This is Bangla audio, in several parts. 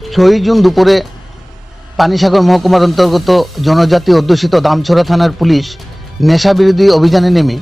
ছয়ই জুন দুপুরে পানিসাগর মহকুমার অন্তর্গত জনজাতি অধ্যুষিত দামছড়া থানার পুলিশ নেশা বিরোধী অভিযানে নেমে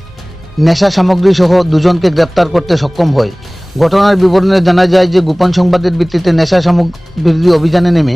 নেশা সামগ্রী সহ দুজনকে গ্রেপ্তার করতে সক্ষম হয়। ঘটনার বিবরণে জানা যায় যে গোপন সংবাদের ভিত্তিতে নেশা সামগ্রী অভিযানে নেমে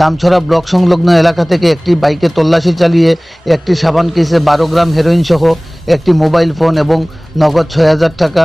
দামছড়া ব্লক সংলগ্ন এলাকা থেকে একটি বাইকে তল্লাশি চালিয়ে একটি সাবান কেসে বারো গ্রাম হেরোইন সহ একটি মোবাইল ফোন এবং নগদ ছয় হাজার টাকা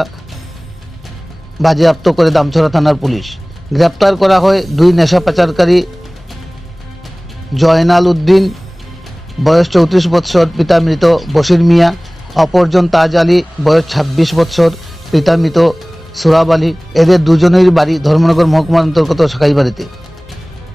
বাজেয়াপ্ত করে দামছড়া থানার পুলিশ। গ্রেপ্তার করা হয় দুই নেশা পাচারকারী জয়নাল উদ্দিন, বয়স চৌত্রিশ বৎসর, পিতা মৃত বশির মিয়া, অপরজন তাজ আলী, বয়স ছাব্বিশ বৎসর, পিতা মৃত সুরাব আলী। এদের দুজনের বাড়ি ধর্মনগর মহকুমার অন্তর্গত সাকাইবাড়িতে।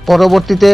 পরবর্তীতে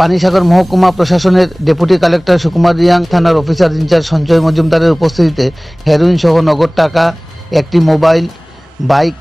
পানিসাগর মহকুমা প্রশাসনের ডেপুটি কালেক্টর সুকুমার রিয়াং থানার অফিসার ইনচার্জ সঞ্জয় মজুমদারের উপস্থিতিতে হেরোইন সহ নগদ টাকা, একটি মোবাইল, বাইক,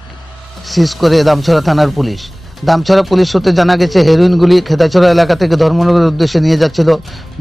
সিজ করে দামছড়া থানার পুলিশ। দামছড়া পুলিশ সূত্রে জানা গেছে, হেরোইনগুলি খেতাছড়া এলাকা থেকে ধর্মনগরের উদ্দেশ্যে নিয়ে যাচ্ছিল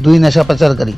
দুই নেশা পাচারকারী।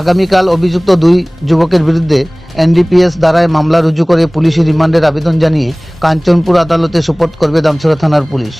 আগামীকাল অভিযুক্ত দুই যুবকের বিরুদ্ধে এনডিপিএস দ্বারায় মামলা রুজু করে পুলিশি রিমান্ডের আবেদন জানিয়ে কাঞ্চনপুর আদালতে সুপোর্ট করবে দামছড়া থানার পুলিশ।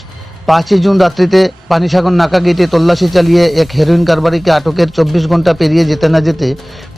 পাঁচই জুন রাত্রিতে পানিসাগর নাকা গেটে তল্লাশি চালিয়ে এক হেরোইন কারবারিকে আটকের চব্বিশ ঘণ্টা পেরিয়ে যেতে না যেতে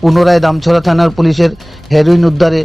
পুনরায় দামছড়া থানার পুলিশের হেরোইন উদ্ধারে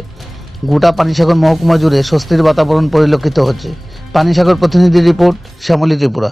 গোটা পানিসাগর মহকুমা জুড়ে স্বস্তির বাতাবরণ পরিলক্ষিত হচ্ছে। পানিসাগর প্রতিনিধি রিপোর্ট শ্যামলী ত্রিপুরা।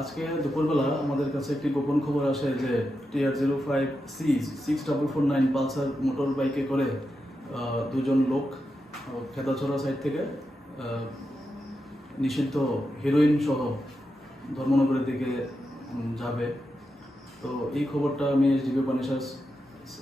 আজকে দুপুরবেলা আমাদের কাছে একটি গোপন খবর আসে যে TR zero five C six double four nine Pulsar motor বাইকে করে দুজন লোক আহ, খেতাছড়া সাইড থেকে নিষিদ্ধ হিরোইন সহ ধর্মনগরের দিকে যাবে। তো এই খবরটা আমি এসডিপি পানিসার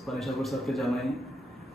পানিসাগর স্যারকে জানাই।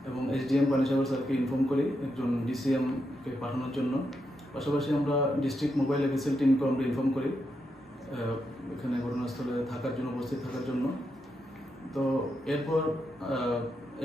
এবং এসডিএম পানিসাগর স্যারকে ইনফর্ম করি একজন ডিসিএমকে পাঠানোর জন্য। পাশাপাশি আমরা ডিস্ট্রিক্ট মোবাইল এফএসএল টিমকে আমরা ইনফর্ম করি এখানে ঘটনাস্থলে থাকার জন্য, উপস্থিত থাকার জন্য। তো এরপর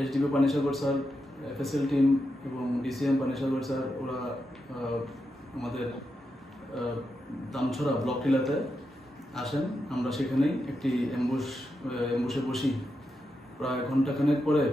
HDB Panisagar sir FSL team এবং ডিসিএম পানিসাগর স্যার ওরা আমাদের দামছড়া ব্লক টিলাতে আসেন। আমরা সেখানেই একটি অ্যাম্বুশ অ্যাম্বুশে বসি। প্রায় ঘন্টাখানেক পরে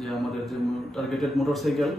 যে আমাদের যে টার্গেটেড মোটরসাইকেল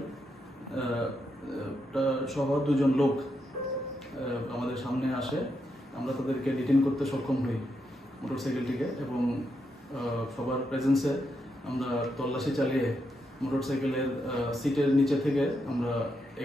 সহ দুজন লোক আমাদের সামনে আসে। আমরা তাদেরকে ডিটেন করতে সক্ষম হই মোটরসাইকেলটিকে এবং সবার প্রেজেন্সে আমরা তল্লাশি চালিয়ে মোটরসাইকেলের সিটের নিচে থেকে আমরা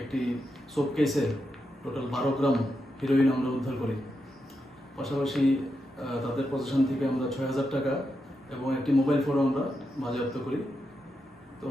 একটি সোপ কেসে টোটাল বারো গ্রাম হিরোইন আমরা উদ্ধার করি। পাশাপাশি তাদের পজিশন থেকে আমরা ছয় হাজার টাকা এবং একটি মোবাইল ফোনও আমরা বাজেয়াপ্ত করি। তো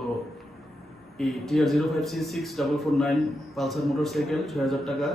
এই TR zero five C six double four nine Pulsar motorcycle ছয় হাজার টাকা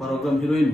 বারো গ্রাম হিরোইন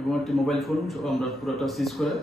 এবং একটি মোবাইল ফোন আমরা পুরোটা সিজ করে,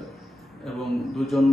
এবং দুজন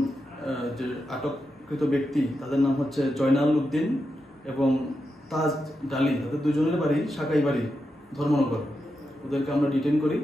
যে আটককৃত ব্যক্তি, তাদের নাম হচ্ছে জয়নাল উদ্দিন এবং তাজ ডালি। তাদের দুজনের বাড়ি সাকাই বাড়ি, ধর্মনগর। ওদেরকে আমরা ডিটেন করি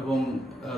এবং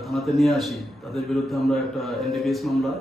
থানাতে নিয়ে আসি। তাদের বিরুদ্ধে আমরা একটা এনডিপিএস মামলা,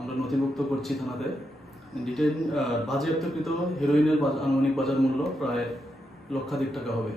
আমরা নথিভুক্ত করছি থানাতে। ডিটেন বাজেয়াপ্তকৃত হেরোইনের আনুমানিক বাজার মূল্য প্রায় লক্ষাধিক টাকা হবে।